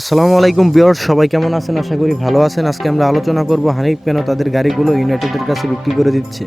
আসসালামু আলাইকুম বিয়র সবাই কেমন আছেন? আশা করি ভালো আছেন। আজকে আমরা আলোচনা করব হানিফ কেন তাদের গাড়িগুলো ইউনাইটেডের কাছে বিক্রি করে দিচ্ছে।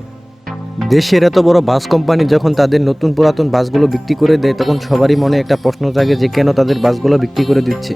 দেশের এত বড় বাস কোম্পানি যখন তাদের নতুন পুরাতন বাসগুলো বিক্রি করে দেয়, তখন সবারই মনে একটা প্রশ্ন জাগে যে কেন তাদের বাসগুলো বিক্রি করে দিচ্ছে।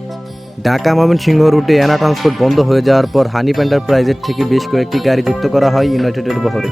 ঢাকা সিংহ রুটে অ্যানা ট্রান্সপোর্ট বন্ধ হয়ে যাওয়ার পর হানিফ এন্টারপ্রাইজের থেকে বেশ কয়েকটি গাড়ি যুক্ত করা হয় ইউনাইটেডের বহরে।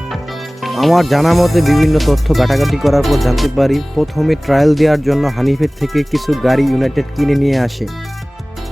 আমার জানা মতে বিভিন্ন তথ্য ঘাটাঘাটি করার পর জানতে পারি, প্রথমে ট্রায়াল দেওয়ার জন্য হানিফের থেকে কিছু গাড়ি ইউনাইটেড কিনে নিয়ে আসে।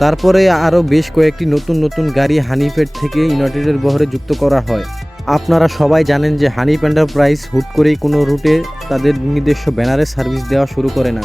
তারপরে আরও বেশ কয়েকটি নতুন নতুন গাড়ি হানিফেড থেকে ইউনাইটেডের বহরে যুক্ত করা হয়। আপনারা সবাই জানেন যে হানিফ এন্টারপ্রাইজ হুট করেই কোনো রুটে তাদের নিজস্ব ব্যানারে সার্ভিস দেওয়া শুরু করে না।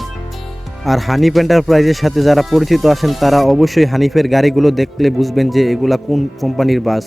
আর হানিফ এন্টারপ্রাইজের সাথে যারা পরিচিত আছেন, তারা অবশ্যই হানিফের গাড়িগুলো দেখলে বুঝবেন যে এগুলা কোন কোম্পানির বাস।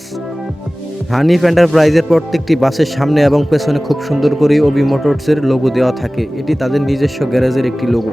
হানিফ এন্টারপ্রাইজের প্রত্যেকটি বাসের সামনে এবং পেছনে খুব সুন্দর করে ওবি মোটরসের লোগো দেওয়া থাকে। এটি তাদের নিজস্ব গ্যারেজের একটি লোগো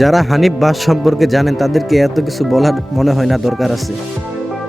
যারা হানিফ বাস সম্পর্কে জানেন তাদেরকে এত কিছু বলার মনে হয় না, দরকার আছে।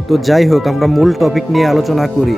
তো যাই হোক, আমরা মূল টপিক নিয়ে আলোচনা করি।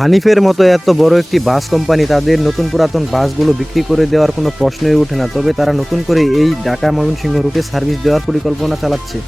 হানিফের মতো এত বড় একটি বাস কোম্পানি তাদের নতুন পুরাতন বাসগুলো বিক্রি করে দেওয়ার কোনো প্রশ্নই ওঠে না, তবে তারা নতুন করে এই ঢাকা ময়মনসিংহ রুটে সার্ভিস দেওয়ার পরিকল্পনা চালাচ্ছে।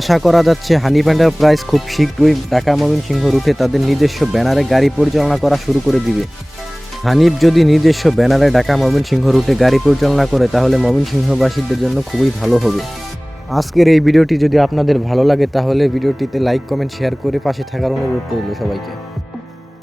আশা করা যাচ্ছে হানিফ এন্টারপ্রাইজ খুব শীঘ্রই ঢাকা ময়মনসিংহ রুটে তাদের নিজস্ব ব্যানারে গাড়ি পরিচালনা করা শুরু করে দিবে। হানিফ যদি নিজস্ব ব্যানারে ঢাকা ময়মনসিংহ রুটে গাড়ি পরিচালনা করে, তাহলে ময়মনসিংহবাসীদের জন্য খুবই ভালো হবে। আজকের এই ভিডিওটি যদি আপনাদের ভালো লাগে, তাহলে ভিডিওটিতে লাইক, কমেন্ট, শেয়ার করে পাশে থাকার অনুরোধ রইল সবাইকে।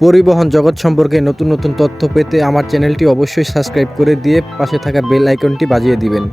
পরিবহন জগৎ সম্পর্কে নতুন নতুন তথ্য পেতে আমার চ্যানেলটি অবশ্যই সাবস্ক্রাইব করে দিয়ে পাশে থাকা বেল আইকনটি বাজিয়ে দিবেন,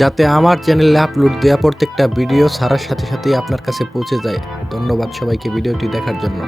যাতে আমার চ্যানেলে আপলোড দেওয়া প্রত্যেকটা ভিডিও ছাড়ার সাথে সাথেই আপনার কাছে পৌঁছে যায়। ধন্যবাদ সবাইকে ভিডিওটি দেখার জন্য।